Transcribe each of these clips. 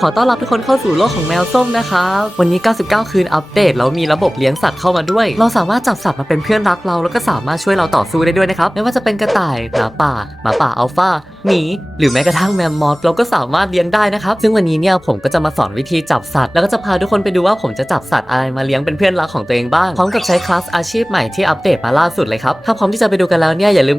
ขอต้อนรับทุกคนเข้าสู่โลกของแมวส้มนะครับ วันนี้ 99 คืนอัปเดตแล้วมีระบบเลี้ยงสัตว์เข้ามาด้วย เราสามารถจับสัตว์มาเป็นเพื่อนรักเราแล้วก็สามารถช่วยเราต่อสู้ได้ด้วยนะครับ ไม่ว่าจะเป็นกระต่ายหมาป่าหมาป่าอัลฟา หมี หรือแม้กระทั่งแมมมอสเราก็สามารถเลี้ยงได้นะครับ ซึ่งวันนี้เนี่ยผมก็จะมาสอนวิธีจับสัตว์ แล้วก็จะพาทุกคนไปดูว่าผมจะจับสัตว์อะไรมาเลี้ยงเป็นเพื่อนรักของตัวเองบ้าง พร้อมกับใช้คลาสอาชีพใหม่ที่อัปเดตมาล่าสุดเลยครับ ถ้าพร้อมที่จะไปดูกันแล้วเนี่ยอย่าลืม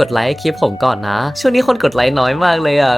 กดไลค์คลิปผมก่อนนะ ช่วงนี้คนกดไลค์น้อยมากเลยอะ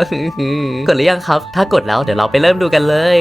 กดหรือยังครับ ถ้ากดแล้วเดี๋ยวเราไปเริ่มดูกันเลย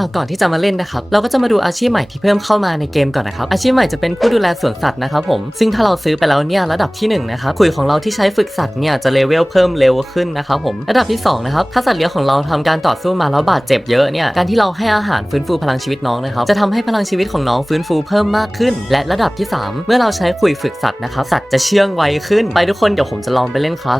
อ่าก่อนที่จะมาเล่นนะครับ เราก็จะมาดูอาชีพใหม่ที่เพิ่มเข้ามาในเกมก่อนนะครับ อาชีพใหม่จะเป็นผู้ดูแลสวนสัตว์นะครับผม ซึ่งถ้าเราซื้อไปแล้วเนี่ยระดับที่หนึ่งนะครับขุยของเราที่ใช้ฝึกสัตว์เนี่ยจะเลเวลเพิ่มเร็วขึ้นนะครับผม ระดับที่สองนะครับ ถ้าสัตว์เลี้ยงของเราทำการต่อสู้มาแล้วบาดเจ็บเยอะเนี่ย การที่เราให้อาหารฟื้นฟูพลังชีวิตน้องนะครับ จะทำให้พลังชีวิตของน้องฟื้นฟูเพิ่มมากขึ้น และระดับที่สามเมื่อเราใช้ขุยฝึกสัตว์นะครับ สัตว์จะเชื่องไวขึ้น ไปทุกคนเดี๋ยวผมจะลองไปเล่นคลา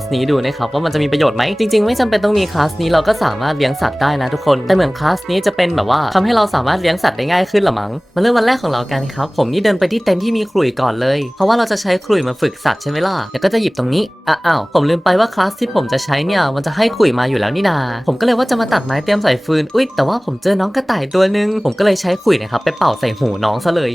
สนี้ดูนะครับว่ามันจะมีประโยชน์ไหมจริงๆ ไม่จำเป็นต้องมีคลาสนี้เราก็สามารถเลี้ยงสัตว์ได้นะทุกคนแต่เหมือนคลาสนี้จะเป็นแบบว่าทำให้เราสามารถเลี้ยงสัตว์ได้ง่ายขึ้นละมั้งมาเริ่มวันแรกของเรากันครับ ผมนี่เดินไปที่เต็นท์ที่มีขลุ่ยก่อนเลย เพราะว่าเราจะใช้ขลุ่ยมาฝึกสัตว์ใช่ไหมล่ะเดี๋ยวก็จะหยิบตรงนี้อ้าว ผมลืมไปว่าคลาสที่ผมจะใช้เนี่ยมันจะให้ขลุ่ยมาอยู่แล้วนี่นา ผมก็เลยว่าจะมาตัดไม้เตรียมใส่ฟืน อุ๊ยแต่ว่าผมเจอน้องกระต่ายตัวหนึง ผมก็เลยใช้ขลุ่ยนะครับไปเป่าใส่หูน้องซะเลย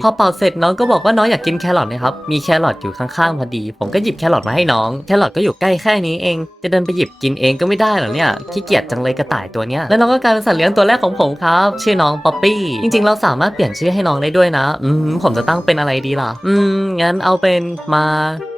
พอเป่าเสร็จน้องก็บอกว่าน้องอยากกินแครอทนะครับ มีแครอทอยู่ข้างๆพอดี ผมก็หยิบแครอทมาให้น้อง แครอทก็อยู่ใกล้แค่นี้เอง จะเดินไปหยิบกินเองก็ไม่ได้หรอเนี่ย ขี้เกียจจังเลยกระต่ายตัวเนี้ย แล้วน้องก็กลายเป็นสัตว์เลี้ยงตัวแรกของผมครับชื่อน้องป๊อปปี้จริงๆ เราสามารถเปลี่ยนชื่อให้น้องได้ด้วยนะ อืมผมจะตั้งเป็นอะไรดีล่ะ อืมงั้นเอาเป็นมา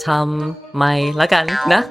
ทำไมละกันนะ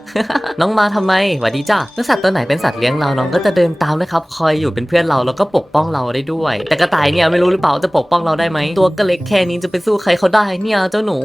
น้องมาทำไมหวัดดีจ้าเมื่อสัตว์ตัวไหนเป็นสัตว์เลี้ยงเราน้องก็จะเดินตามนะครับ คอยอยู่เป็นเพื่อนเราแล้วก็ปกป้องเราได้ด้วย แต่กระต่ายเนี่ยไม่รู้หรือเปล่าจะปกป้องเราได้ไหมตัวก็เล็กแค่นี้จะไปสู้ใครเขาได้เนี่ยเจ้าหนู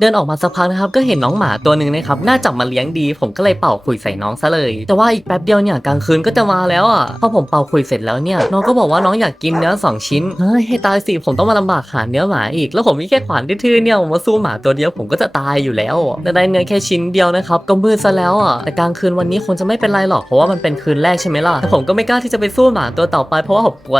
เดินออกมาสักพักนะครับก็เห็นน้องหมาตัวหนึ่งนะครับน่าจับมาเลี้ยงดี ผมก็เลยเป่าคุยใส่น้องซะเลย แต่ว่าอีกแป๊บเดียวเนี่ยกลางคืนก็จะมาแล้วอะพอผมเป่าคุยเสร็จแล้วเนี่ยน้องก็บอกว่าน้องอยากกินเนื้อสองชิ้นเฮ้ยให้ตายสิผมต้องมาลำบากหาเนื้อหมาอีก แล้วผมมีแค่ขวานทื่อๆเนี่ยผมมาสู้หมาตัวเดียวผมก็จะตายอยู่แล้วแต่ได้เนื้อแค่ชิ้นเดียวนะครับก็มืดซะแล้วอะแต่กลางคืนวันนี้คงจะไม่เป็นไรหรอกเพราะว่ามันเป็นคืนแรกใช่ไหมล่ะแต่ผมก็ไม่กล้าที่จะไปสู้หมาตัวต่อไป เพราะว่าผมกลัว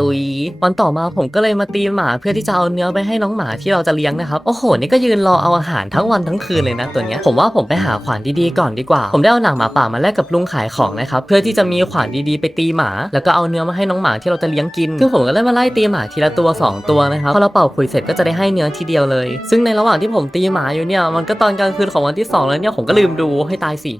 ตุยวันต่อมาผมก็เลยมาตีหมาเพื่อที่จะเอาเนื้อไปให้น้องหมาที่เราจะเลี้ยงนะครับโอ้โหนี่ก็ยืนรอเอาอาหารทั้งวันทั้งคืนเลยนะตัวเนี้ยผมว่าผมไปหาขวานดีๆก่อนดีกว่า ผมได้เอาหนังหมาป่ามาแลกกับลุงขายของนะครับเพื่อที่จะมีขวานดีๆไปตีหมา แล้วก็เอาเนื้อมาให้น้องหมาที่เราจะเลี้ยงกินซึ่งผมก็เลยมาไล่ตีหมาทีละตัวสองตัวนะครับพอเราเป่าคุยเสร็จก็จะได้ให้เนื้อทีเดียวเลย ซึ่งในระหว่างที่ผมตีหมาอยู่เนี่ยมันก็ตอนกลางคืนของวันที่สองแล้วเนี่ยผมก็ลืมดูให้ตายสิ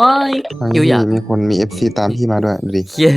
ว้ายทางอยู่นี้อยาก มีคนมี FC ตามพี่มาด้วยดูดิเย้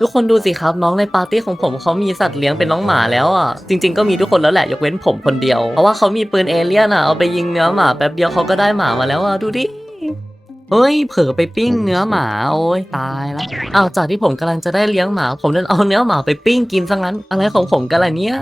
ทุกคนดูสิครับน้องในปาร์ตี้ของผมเขามีสัตว์เลี้ยงเป็นน้องหมาแล้วอะจริง ๆก็มีทุกคนแล้วแหละยกเว้นผมคนเดียว เพราะว่าเขามีปืนเอเลี่ยนอะเอาไปยิงเนื้อหมาแป๊บเดียวเขาก็ได้หมามาแล้วอะดูดิเฮ้ยเผลอไปปิ้งเนื้อหมาโอ้ยตายแล้วอ้าวจากที่ผมกำลังจะได้เลี้ยงหมา ผมดันเอาเนื้อหมาไปปิ้งกินซะงั้น อะไรของผมกันล่ะเนี่ย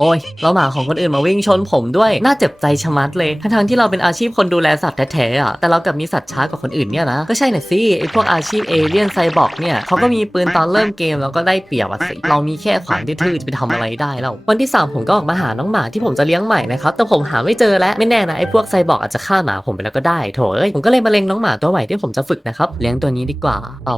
โอ้ยแล้วหมาของคนอื่นมาวิ่งชนผมด้วย น่าเจ็บใจชะมัดเลย ทั้งๆที่เราเป็นอาชีพคนดูแลสัตว์แท้ๆอะ แต่เรากลับมีสัตว์ช้ากว่าคนอื่นเนี่ยนะ ก็ใช่น่ะสิ ไอพวกอาชีพเอเลี่ยนไซบอร์กเนี่ยเขาก็มีปืนตอนเริ่มเกมแล้วก็ได้เปรียบอะสิ เรามีแค่ขวานทื่อๆจะไปทำอะไรได้แล้ว วันที่ 3 ผมก็ออกมาหาน้องหมาที่ผมจะเลี้ยงใหม่นะครับ แต่ผมหาไม่เจอแล้ว ไม่แน่นะไอพวกไซบอร์กอาจจะฆ่าหมาผมไปแล้วก็ได้โถเอ้ย ผมก็เลยมาเล็งน้องหมาตัวใหม่ที่ผมจะฝึกนะครับ เลี้ยงตัวนี้ดีกว่า เอา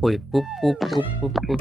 คุยปุ๊บปุ๊บปุ๊บปุ๊บปุ๊บ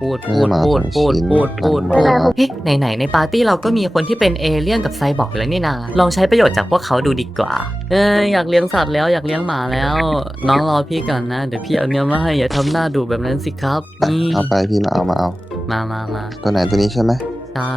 พูดพูดพูดพูดพูดพูดพูดเฮ้ยไหนๆในปาร์ตี้เราก็มีคนที่เป็นเอเลี่ยนกับไซบอร์กอยู่แล้วนี่นา ลองใช้ประโยชน์จากพวกเขาดูดีกว่า เอ้ยอยากเลี้ยงสัตว์แล้วอยากเลี้ยงหมาแล้ว น้องรอพี่ก่อนนะ เดี๋ยวพี่เอาเนื้อมาให้อย่าทำหน้าดูแบบนั้นสิครับนี่เอาไปพี่มาเอามาเอา มามามาตัวไหนตัวนี้ใช่ไหมได้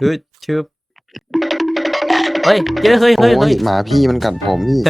ฮึดชึบเฮ้ยเฮ้ยเฮ้ยโอ้เฮ้ยเฮ้ยยหมาพี่มันกัดผมพี่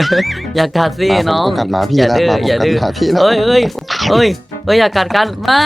อย่ากัดสิหมาผมน้องก็กัดหมาพี่อย่าแล้วดื้อหมาผมอย่ากัดดื้อหมาพี่แล้วเฮ้ยเฮ้ยเฮ้ยเฮ้ยอย่ากัดกันไม่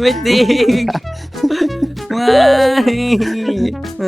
ไม่จริง ไม่เอ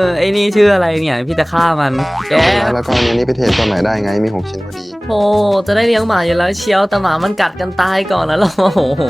อไอ้นี่ชื่ออะไรเนี่ย พี่จะฆ่ามันแกแล้วก็อันนี้ไปเทรดตัวใหม่ได้ไงมีหกชิ้นพอดี โอ้จะได้เลี้ยงหมาอยู่แล้วเชียวแต่หมามันกัดกันตายก่อนแล้วเราโอ้โห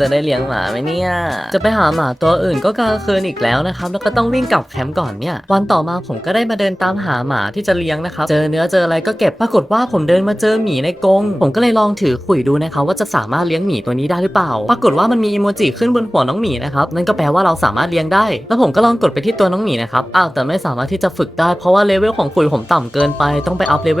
จะได้เลี้ยงหมาไหมเนี่ย จะไปหาหมาตัวอื่นก็กลางคืนอีกแล้วนะครับ แล้วก็ต้องวิ่งกลับแคมป์ก่อนเนี่ย วันต่อมาผมก็ได้มาเดินตามหาหมาที่จะเลี้ยงนะครับ เจอเนื้อเจออะไรก็เก็บปรากฏว่าผมเดินมาเจอหมีในกรงผมก็เลยลองถือขุยดูนะครับว่าจะสามารถเลี้ยงหมีตัวนี้ได้หรือเปล่า ปรากฏว่ามันมีอีโมจิขึ้นบนหัวน้องหมีนะครับนั่นก็แปลว่าเราสามารถเลี้ยงได้ แล้วผมก็ลองกดไปที่ตัวน้องหมีนะครับ อ้าวแต่ไม่สามารถที่จะฝึกได้เพราะว่าเลเวลของขุยผมต่ำเกินไปต้องไปอัพเลเว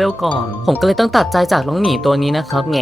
ลก่อน ผมก็เลยต้องตัดใจจากน้องหมีตัวนี้นะครับแง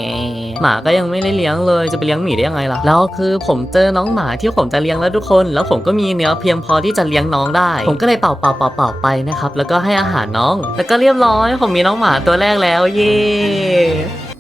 หมาก็ยังไม่ได้เลี้ยงเลยจะไปเลี้ยงหมีได้ยังไงล่ะ แล้วคือผมเจอน้องหมาที่ผมจะเลี้ยงแล้วทุกคน แล้วผมก็มีเนื้อเพียงพอที่จะเลี้ยงน้องได้ ผมก็เลยเป่าเป่าเป่าเป่าไปนะครับแล้วก็ให้อาหารน้อง แล้วก็เรียบร้อย ผมมีน้องหมาตัวแรกแล้วเย้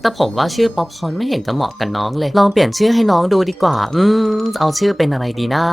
แต่ผมว่าชื่อป๊อปคอร์นไม่เห็นจะเหมาะกับน้องเลย ลองเปลี่ยนชื่อให้น้องดูดีกว่า อืม เอาชื่อเป็นอะไรดีนะ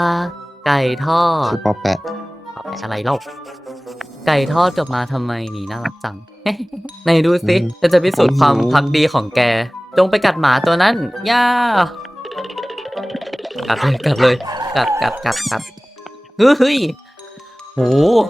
ไก่ทอดชื่อปอแปะอะไรเล่าไก่ทอดกลับมาทำไมนี่น่ารักจัง ไหนดูสิเราจะพิสูจน์ความพักดีของแก จงไปกัดหมาตัวนั้น ย่า กัดเลยกัดเลย กัดกัดกัดกัดเฮ้ย โห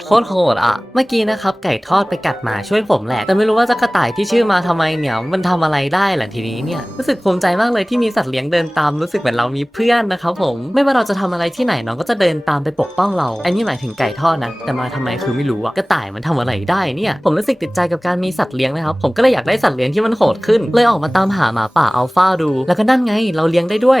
โคตรโหดอะเมื่อกี้นะครับไก่ทอดไปกัดหมาช่วยผมแหละ แต่ไม่รู้ว่าจะกระต่ายที่ชื่อมาทำไมเนี่ย มันทำอะไรได้ล่ะทีนี้เนี่ยรู้สึกภูมิใจมากเลยที่มีสัตว์เลี้ยงเดินตามรู้สึกเหมือนเรามีเพื่อนนะครับผมไม่ว่าเราจะทำอะไรที่ไหนน้องก็จะเดินตามไปปกป้องเราอันนี้หมายถึงไก่ทอดนะแต่มาทำไมคือไม่รู้อะกระต่ายมันทำอะไรได้เนี่ยผมรู้สึกติดใจกับการมีสัตว์เลี้ยงนะครับผมก็เลยอยากได้สัตว์เลี้ยงที่มันโหดขึ้น เลยออกมาตามหาหมาป่าอัลฟาดู แล้วก็นั่นไงเราเลี้ยงได้ด้วย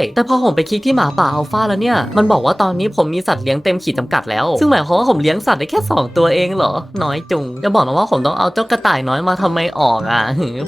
แต่พอผมไปคลิกที่หมาป่าอัลฟาแล้วเนี่ยมันบอกว่าตอนนี้ผมมีสัตว์เลี้ยงเต็มขีดจำกัดแล้ว ซึ่งหมายความว่าผมลี้ยงสัตว์ได้แค่ 2 ตัวเองเหรอ น้อยจุง จะบอกนะว่าผมต้องเอาเจ้ากระต่ายน้อยมาทำไมออกอะ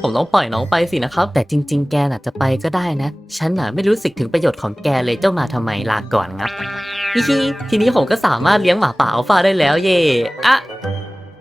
ผมต้องปล่อยน้องไปสินะครับ แต่จริง ๆ แกน่ะจะไปก็ได้นะ ฉันน่ะไม่รู้สึกถึงประโยชน์ของแกเลยเจ้ามาทำไมลาก่อนงับฮิฮิทีนี้ผมก็สามารถเลี้ยงหมาป่าอัลฟาได้แล้วเย่อะ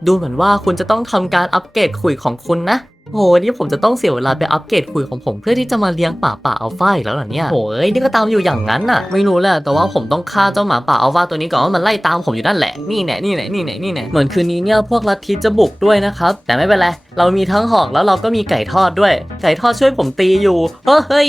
ดูเหมือนว่าคุณจะต้องทำการอัปเกรดขุยของคุณนะ โหนี่ผมจะต้องเสียเวลาไปอัปเกรดขุยของผมเพื่อที่จะมาเลี้ยงป่าป่าอัลฟาอีกแล้วเหรอเนี่ยโหยนี่ก็ตามอยู่อย่างนั้นน่ะ ไม่รู้แหละแต่ว่าผมต้องฆ่าเจ้าหมาป่าอัลฟาตัวนี้ก่อนว่ามันไล่ตามผมอยู่นั่นแหละนี่แน่นี่แน่นี่แน่นี่แน่เหมือนคืนนี้เนี่ยพวกลัทธิจะบุกด้วยนะครับแต่ไม่เป็นไรเรามีทั้งหอกแล้วเราก็มีไก่ทอดด้วย ไก่ทอดช่วยผมตีอยู่เออเฮ้ย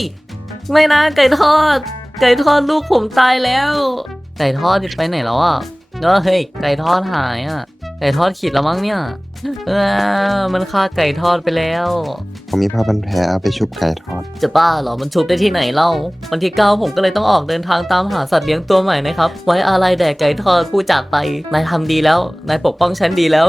ไม่นะไก่ทอด ไก่ทอดลูกผมตายแล้ว ไก่ทอดไปไหนแล้วอะเออเฮ้ยไก่ทอดหายอะ ไก่ทอดขีดแล้วมั้งเนี่ยเออมันฆ่าไก่ทอดไปแล้ว ผมมีผ้าพันแผลเอาไปชุบไก่ทอด จะบ้าเหรอ มันชุบได้ที่ไหนเล่า วันที่9ผมก็เลยต้องออกเดินทางตามหาสัตว์เลี้ยงตัวใหม่นะครับ ไว้อะไรแด่ไก่ทอดผู้จากไป นายทำดีแล้ว นายปกป้องฉันดีแล้ว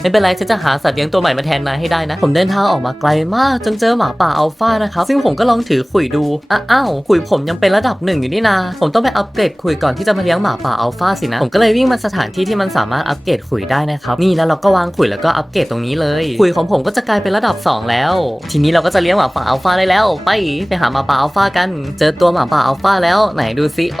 ไม่เป็นไรฉันจะหาสัตว์เลี้ยงตัวใหม่มาแทนนายให้ได้นะ ผมเดินทางออกมาไกลมาก จนเจอหมาป่าอัลฟานะครับ ซึ่งผมก็ลองถือขุยดูอะอ้าวขุยผมยังเป็นระดับหนึ่งอยู่นี่นา ผมต้องไปอัปเกรดขุยก่อนที่จะมาเลี้ยงหมาป่าอัลฟาสินะ ผมก็เลยวิ่งมาสถานที่ที่มันสามารถอัปเกรดขุยได้นะครับ นี่แล้วเราก็วางขุยแล้วก็อัปเกรดตรงนี้เลย ขุยของผมก็จะกลายเป็นระดับ 2 แล้ว ทีนี้เราก็จะเลี้ยงหมาป่าอัลฟาได้แล้ว ไปไปหาหมาป่าอัลฟากัน เจอตัวหมาป่าอัลฟาแล้วไหนดูซิโ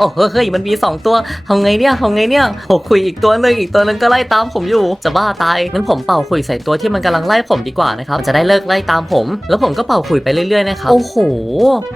อ้เฮ้ยมันมีสองตัวทำไงเนี่ยทำไงเนี่ยโหขุยอีกตัวหนึงอีกตัวหนึงก็ไล่ตามผมอยู่จะบ้าตายงั้นผมเป่าขุยใส่ตัวที่มันกำลังไล่ผมดีกว่านะครับมันจะได้เลิกไล่ตามผม แล้วผมก็เป่าขุยไปเรื่อยๆนะครับโอ้โห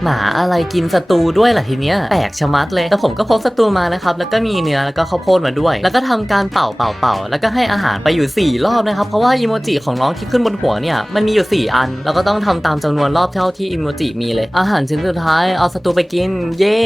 หมาอะไรกินศัตรูด้วยล่ะทีเนี้ยแปลกชะมัดเลยแต่ผมก็พกศัตรูมานะครับแล้วก็มีเนื้อแล้วก็ข้าวโพดมาด้วย แล้วก็ทำการเป่าเป่าเป่าแล้วก็ให้อาหารไปอยู่ 4 รอบนะครับ เพราะว่าอีโมจิของน้องที่ขึ้นบนหัวเนี่ยมันมีอยู่ 4 อัน แล้วก็ต้องทำตามจำนวนรอบเท่าที่อีโมจิมีเลย อาหารชิ้นสุดท้ายเอาศัตรูไปกิน เย้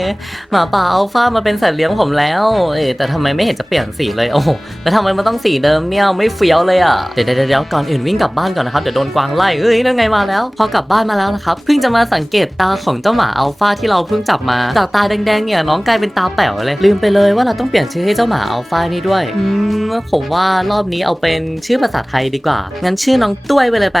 หมาป่าอัลฟามาเป็นสัตว์เลี้ยงผมแล้ว เอ๊แต่ทำไมไม่เห็นจะเปลี่ยนสีเลย โอ้แล้วทำไมมันต้องสีเดิมเนี่ยไม่เฟี้ยวเลยอะเดี๋ยวเดี๋ยวเดี๋ยวก่อนอื่นวิ่งกลับบ้านก่อนนะครับ เดี๋ยวโดนกวางไล่ เอ้ยนั่นไงมาแล้ว พอกลับบ้านมาแล้วนะครับ เพิ่งจะมาสังเกตตาของเจ้าหมาอัลฟาที่เราเพิ่งจับมา จากตาแดงๆเนี่ยน้องกลายเป็นตาแป๋วเลย ลืมไปเลยว่าเราต้องเปลี่ยนชื่อให้เจ้าหมาอัลฟานี่ด้วย อืมผมว่ารอบนี้เอาเป็นชื่อภาษาไทยดีกว่า งั้นชื่อน้องตุ้ยไปเลยไป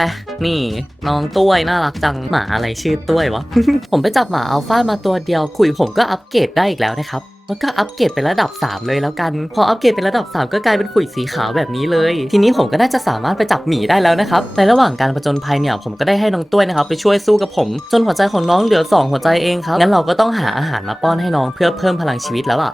นี่ น้องตุ้ยน่ารักจัง หมาอะไรชื่อตุ้ยวะ ผมไปจับหมาอัลฟามาตัวเดียว คุยผมก็อัปเกรดได้อีกแล้วนะครับแล้วก็อัปเกรดเป็นระดับ 3 เลยแล้วกัน พออัปเกรดเป็นระดับ 3 ก็กลายเป็นขุยสีขาวแบบนี้เลย ทีนี้ผมก็น่าจะสามารถไปจับหมีได้แล้วนะครับในระหว่างการประจนภัยเนี่ยผมก็ได้ให้น้องต้วยนะครับไปช่วยสู้กับผม จนหัวใจของน้องเหลือ 2 หัวใจเองครับงั้นเราก็ต้องหาอาหารมาป้อนให้น้องเพื่อเพิ่มพลังชีวิตแล้วล่ะ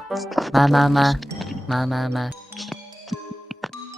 มามามามามามา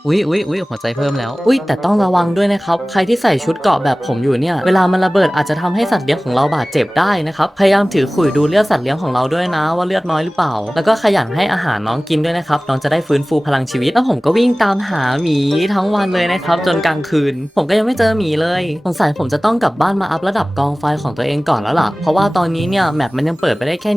อุ๊ยอุ๊ยอุ๊ยหัวใจเพิ่มแล้ว อุ๊ยแต่ต้องระวังด้วยนะครับ ใครที่ใส่ชุดเกราะแบบผมอยู่เนี่ย เวลามันระเบิดอาจจะทำให้สัตว์เลี้ยงของเราบาดเจ็บได้นะครับ พยายามถือขุยดูเลือดสัตว์เลี้ยงของเราด้วยนะ ว่าเลือดน้อยหรือเปล่า แล้วก็ขยันให้อาหารน้องกินด้วยนะครับ น้องจะได้ฟื้นฟูพลังชีวิต แล้วผมก็วิ่งตามหาหมีทั้งวันเลยนะครับ จนกลางคืน ผมก็ยังไม่เจอหมีเลย สงสัยผมจะต้องกลับบ้านมาอัพระดับกองไฟของตัวเองก่อนแล้วล่ะ เพราะว่าตอนนี้เนี่ยแมปมันยังเปิดไปได้แค่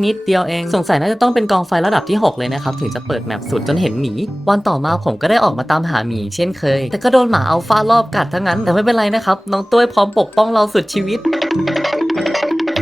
นิดเดียวเอง สงสัยน่าจะต้องเป็นกองไฟระดับที่ 6 เลยนะครับถึงจะเปิดแมปสุดจนเห็นหมี วันต่อมาผมก็ได้ออกมาตามหาหมีเช่นเคย แต่ก็โดนหมาอัลฟารอบกัดทั้งนั้น แต่ไม่เป็นไรนะครับ น้องต้วยพร้อมปกป้องเราสุดชีวิต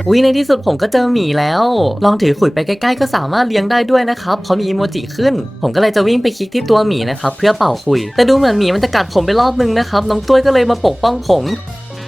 อุ้ยในที่สุดผมก็เจอหมีแล้ว ลองถือขุยไปใกล้ๆก็สามารถเลี้ยงได้ด้วยนะครับเพราะมีอีโมจิขึ้น ผมก็เลยจะวิ่งไปคลิกที่ตัวหมีนะครับเพื่อเป่าขุย แต่ดูเหมือนหมีมันจะกัดผมไปรอบนึงนะครับน้องต้วยก็เลยมาปกป้องผม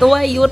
ต้วยหยุด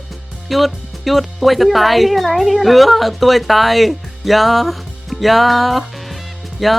หยุดหยุดต้วยจะตายที่ไหนที่ไหนเออต้วยตายอย่าอย่าอย่า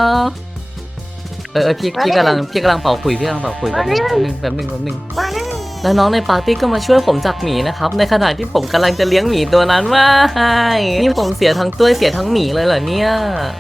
เออเออพี่พี่กำลังพี่กำลังเป่าขุยพี่กำลังเป่าขุยแป๊บนึงแป๊บนึงแป๊บนึงแป๊บนึงมาแล้วแล้วน้องในปาร์ตี้ก็มาช่วยผมจับหมีนะครับ ในขณะที่ผมกำลังจะเลี้ยงหมีตัวนั้นว่านี่ผมเสียทั้งต้วยเสียทั้งหมีเลยเหรอเนี่ย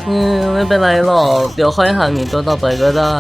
เออไม่เป็นไรหรอก เดี๋ยวค่อยหาหมีตัวต่อไปก็ได้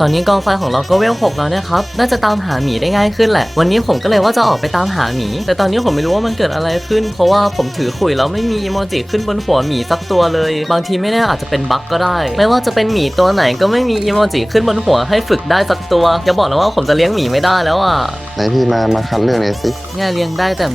ตอนนี้กองไฟของเราก็เวลหกแล้วเนี่ยครับ น่าจะตามหาหมีได้ง่ายขึ้นแหละ วันนี้ผมก็เลยว่าจะออกไปตามหาหมี แต่ตอนนี้ผมไม่รู้ว่ามันเกิดอะไรขึ้น เพราะว่าผมถือขุยแล้วไม่มีอีโมจิขึ้นบนหัวหมีสักตัวเลย บางทีไม่แน่อาจจะเป็นบั๊กก็ได้ ไม่ว่าจะเป็นหมีตัวไหนก็ไม่มีอีโมจิขึ้นบนหัวให้ฝึกได้สักตัว อย่าบอกนะว่าผมจะเลี้ยงหมีไม่ได้แล้วอะ ไหนพี่มา มาคัดเรื่องหน่อยสิง่ายเลี้ยงได้แต่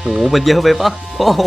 โหมันเยอะไปปะโอ้โห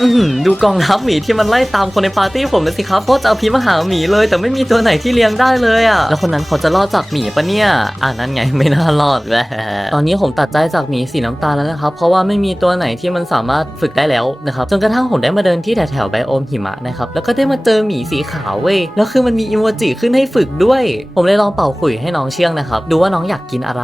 อื้อหือดูกองทัพหมีที่มันไล่ตามคนในปาร์ตี้ผมเลยสิครับโคตรจะเอาพีมาหาหมีเลย แต่ไม่มีตัวไหนที่เลี้ยงได้เลยอะ แล้วคนนั้นเขาจะรอดจากหมีปะเนี่ยอ่านั่นไงไม่น่ารอดแหละตอนนี้ผมตัดใจจากหมีสีน้ำตาลแล้วนะครับ เพราะว่าไม่มีตัวไหนที่มันสามารถฝึกได้แล้วนะครับจนกระทั่งผมได้มาเดินที่แถวๆไบโอมหิมะนะครับแล้วก็ได้มาเจอหมีสีขาวเว้ยแล้วคือมันมีอีโมจิขึ้นให้ฝึกด้วย ผมเลยลองเป่าขุยให้น้องเชื่องนะครับดูว่าน้องอยากกินอะไร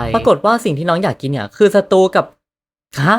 ปรากฏว่าสิ่งที่น้องอยากกินเนี่ยคือสตูกับฮะ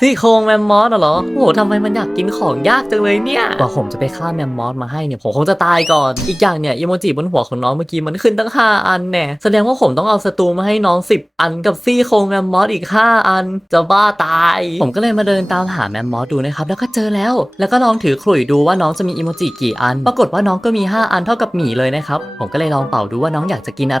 ซี่โครงแมมมอสเหรอ โอ้โหทำไมมันอยากกินของยากจังเลยเนี่ยกว่าผมจะไปฆ่าแมมมอสมาให้เนี่ย ผมคงจะตายก่อน อีกอย่างเนี่ยอีโมจิบนหัวของน้องเมื่อกี้มันขึ้นตั้ง 5 อันแน่ แสดงว่าผมต้องเอาสตูมาให้น้อง 10 อันกับซี่โครงแมมมอสอีก 5 อัน จะบ้าตาย ผมก็เลยมาเดินตามหาแมมมอสดูนะครับ แล้วก็เจอแล้ว แล้วก็ลองถือขลุ่ยดูว่าน้องจะมีอีโมจิกี่อัน ปรากฏว่าน้องก็มี 5 อันเท่ากับหมีเลยนะครับ ผมก็เลยลองเป่าดูว่าน้องอยากจะกินอะ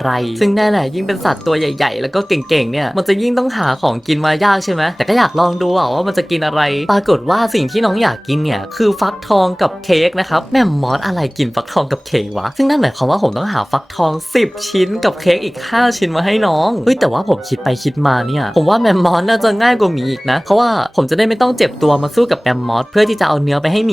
ไร ซึ่งแน่แหละยิ่งเป็นสัตว์ตัวใหญ่ ๆ แล้วก็เก่งๆเนี่ยมันจะยิ่งต้องหาของกินมายากใช่ไหมแต่ก็อยากลองดูอะว่ามันจะกินอะไร ปรากฏว่าสิ่งที่น้องอยากกินเนี่ยคือฟักทองกับเค้กนะครับแม่มอสอะไรกินฟักทองกับเค้กวะ ซึ่งนั่นหมายความว่าผมต้องหาฟักทอง 10 ชิ้นกับเค้กอีก 5 ชิ้นมาให้น้องเฮ้ยแต่ว่าผมคิดไปคิดมาเนี่ยผมว่าแมมมอสน่าจะง่ายกว่าหมีอีกนะ เพราะว่าผมจะได้ไม่ต้องเจ็บตัวมาสู้กับแมมมอสเพื่อที่จะเอาเนื้อไปให้ห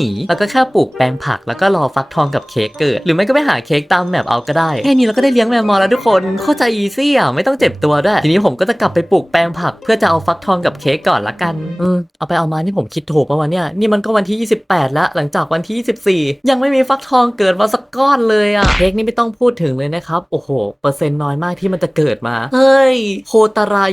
มีแล้วก็แค่ปลูกแปลงผักแล้วก็รอฟักทองกับเค้กเกิด หรือไม่ก็ไปหาเค้กตามแมปเอาก็ได้แค่นี้เราก็ได้เลี้ยงแมมมอสแล้วทุกคนเข้าใจอีซี่อะไม่ต้องเจ็บตัวด้วยทีนี้ผมก็จะกลับไปปลูกแปลงผัก เพื่อจะเอาฟักทองกับเค้กก่อนละกันอืมเอาไปเอามานี่ผมคิดถูกปะวะเนี่ย นี่มันก็วันที่ 28 แล้ว หลังจากวันที่ 24 ยังไม่มีฟักทองเกิดมาสักก้อนเลยอะเค้กนี่ไม่ต้องพูดถึงเลยนะครับ โอ้โห เปอร์เซ็นต์น้อยมากที่มันจะเกิดมา เฮ้ยโคตรา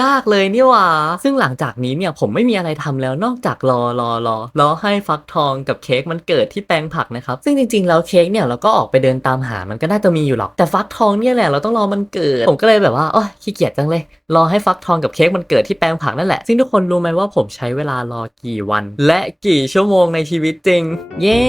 ยากเลยนี่หว่า ซึ่งหลังจากนี้เนี่ยผมไม่มีอะไรทำแล้วนอกจากรอรอรอรอให้ฟักทองกับเค้กมันเกิดที่แปลงผักนะครับ ซึ่งจริง ๆ แล้วเค้กเนี่ยเราก็ออกไปเดินตามหา มันก็น่าจะมีอยู่หรอก แต่ฟักทองเนี่ยแหละเราต้องรอมันเกิด ผมก็เลยแบบว่าโอ้ยขี้เกียจจังเลย รอให้ฟักทองกับเค้กมันเกิดที่แปลงผักนั่นแหละ ซึ่งทุกคนรู้ไหมว่าผมใช้เวลารอกี่วัน และกี่ชั่วโมงในชีวิตจริง เย้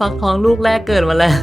ฟักทองลูกแรกเกิดมาแล้ว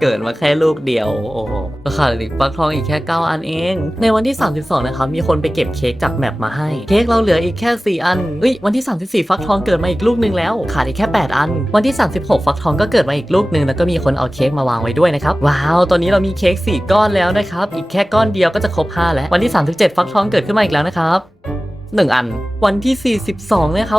เกิดมาแค่ลูกเดียว โอ้โหก็ขาดอีกฟักทองอีกแค่ 9 อันเอง ในวันที่ 32 นะครับ มีคนไปเก็บเค้กจากแมปมาให้ เค้กเราเหลืออีกแค่ 4 อันเฮ้ยวันที่ 34 ฟักทองเกิดมาอีกลูกหนึงแล้ว ขาดอีกแค่ 8 อัน วันที่ 36 ฟักทองก็เกิดมาอีกลูกหนึงแล้วก็มีคนเอาเค้กมาวางไว้ด้วยนะครับ ว้าว ตอนนี้เรามีเค้ก4ก้อนแล้วนะครับ อีกแค่ก้อนเดียวก็จะครบ 5 แล้ว วันที่ 37 ฟักทองเกิดขึ้นมาอีกแล้วนะครับ หนึ่งอัน วันที่ 42เนี่ยครั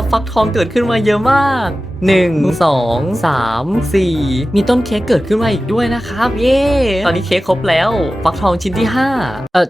บฟักทองเกิดขึ้นมาเยอะมาก 1 2 3 4 มีต้นเค้กเกิดขึ้นมาอีกด้วยนะครับ เย้ตอนนี้เค้กครบแล้ว ฟักทองชิ้นที่ 5 เออ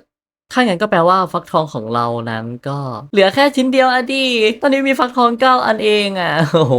ถ้างั้นก็แปลว่าฟักทองของเรานั้นก็ เหลือแค่ชิ้นเดียวอะดิตอนนี้มีฟักทอง9อันเองอะโอ้โห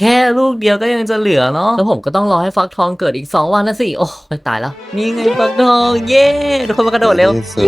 แค่ลูกเดียวก็ยังจะเหลือเนาะแล้วผมก็ต้องรอให้ฟักทองเกิดอีก 2 วันนะสิ โอ้ยตายแล้ว นี่ไงฟักทอง เย้ทุกคนมากระโดดเร็วที่สุด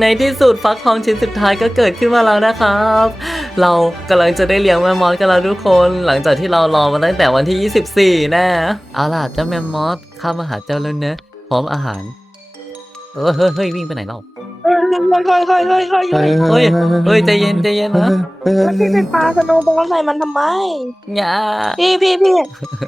ในที่สุดฟักทองชิ้นสุดท้ายก็เกิดขึ้นมาแล้วนะครับ เรากำลังจะได้เลี้ยงแมมมอสกันแล้วทุกคน หลังจากที่เรารอมาตั้งแต่วันที่ 24 นะ เอาล่ะเจ้าแมมมอสข้ามาหาเจ้าแล้วเนอะพร้อมอาหาร เออเฮ้ยเฮ้ยวิ่งไปไหนเนาะ เฮ้ยเฮ้ยเฮ้ยเฮ้ยเฮ้ยเฮ้ยเฮ้ยใจเย็นใจเย็นนะแล้วพี่ไปปาสโนว์บอลใส่มันทำไม อย่าพี่พี่พี่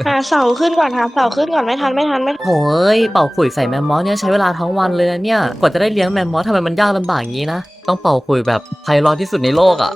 หาเสาขึ้นก่อนหาเสาขึ้นก่อนไม่ทันไม่ทันไม่ทันโอ้ยเป่าขุยใส่แมมมอสเนี่ยใช้เวลาทั้งวันเลยนะเนี่ย กว่าจะได้เลี้ยงแมมมอสทำไมมันยากลำบากอย่างนี้นะ ต้องเป่าขุยแบบไพเราะที่สุดในโลกอะ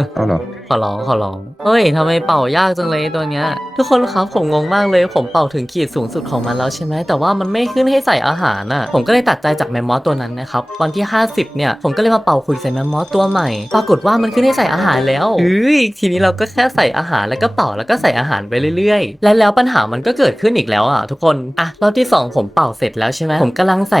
เอาเหรอขอร้องขอร้องเฮ้ยทำไมเป่ายากจังเลยตัวเนี้ย ทุกคนครับผมงงมากเลย ผมเป่าถึงขีดสูงสุดของมันแล้วใช่ไหมแต่ว่ามันไม่ขึ้นให้ใส่อาหารน่ะ ผมก็เลยตัดใจจากแมมมอสตัวนั้นนะครับ วันที่ 50 เนี่ย ผมก็เลยมาเป่าคุยใส่แมมมอสตัวใหม่ ปรากฏว่ามันขึ้นให้ใส่อาหารแล้วเฮ้ยทีนี้เราก็แค่ใส่อาหารแล้วก็เป่าแล้วก็ใส่อาหารไปเรื่อยๆ และแล้วปัญหามันก็เกิดขึ้นอีกแล้วอะทุกคนอะรอบที่สองผมเป่าเสร็จแล้วใช่ไหมผมกำลังใส่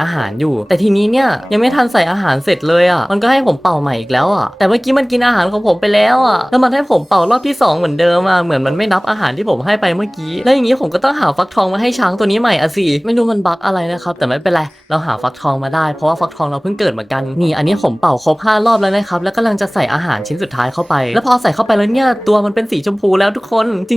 อาหารอยู่ แต่ทีนี้เนี่ยยังไม่ทันใส่อาหารเสร็จเลยอะมันก็ให้ผมเป่าใหม่อีกแล้วอะแต่เมื่อกี้มันกินอาหารของผมไปแล้วอะแล้วมันให้ผมเป่ารอบที่สองเหมือนเดิมอะเหมือนมันไม่นับอาหารที่ผมให้ไปเมื่อกี้แล้วอย่างนี้ผมก็ต้องหาฟักทองมาให้ช้างตัวนี้ใหม่อะสิไม่รู้มันบั๊กอะไรนะครับแต่ไม่เป็นไรเราหาฟักทองมาได้เพราะว่าฟักทองเราเพิ่งเกิดเหมือนกันนี่อันนี้ผมเป่าครบ5รอบแล้วนะครับแล้วกำลังจะใส่อาหารชิ้นสุดท้ายเข้าไป แล้วพอใส่เข้าไปแล้วเนี่ยตัวมันเป็นสีชมพูแล้วทุกคนจ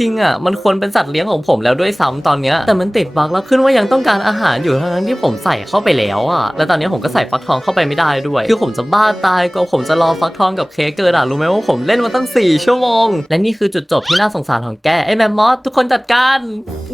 ริงๆอะมันควรเป็นสัตว์เลี้ยงของผมแล้วด้วยซ้ำตอนเนี้ยแต่มันติดบั๊กแล้วขึ้นว่ายังต้องการอาหารอยู่ทั้งที่ผมใส่เข้าไปแล้วอะแล้วตอนนี้ผมก็ใส่ฟักทองเข้าไปไม่ได้ด้วย คือผมจะบ้าตายกว่าผมจะรอฟักทองกับเค้กเกิดอะรู้ไหมว่าผมเล่นมาตั้ง 4 ชั่วโมง และนี่คือจุดจบที่น่าสงสารของแกไอ้แมมมอสทุกคนจัดการ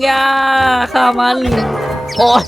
อย่าฆ่ามัน โอ้ย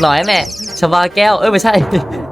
หน่อยแน่ชบาแก้วเอ้ยไม่ใช่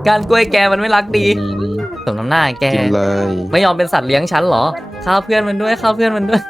การกล้วยแกมันไม่รักดีนี่นี่สมน้ำหน้าแก กินเลยไม่ยอมเป็นสัตว์เลี้ยงฉันเหรอฆ่าเพื่อนมันด้วยฆ่าเพื่อนมันด้วย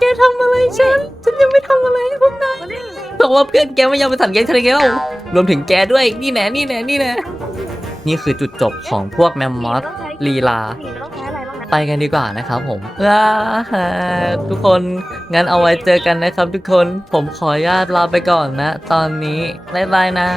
แกทำอะไรฉัน ฉันยังไม่ทำอะไรให้พวกนายบอกว่าเพื่อนแกไม่ยอมเป็นสัตว์เลี้ยงฉันอีกแล้วรวมถึงแกด้วยนี่แน่นี่แน่นี่แน่ นี่คือจุดจบของพวกแมมมอสลีลาต้องใช้อะไรบ้างนะไปกันดีกว่านะครับผมว้าฮะทุกคน งั้นเอาไว้เจอกันนะครับทุกคน ผมขออนุญาตลาไปก่อนนะ ตอนนี้บ๊ายบายนะ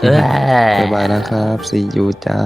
เออบ๊ายบายนะครับ see you จ้า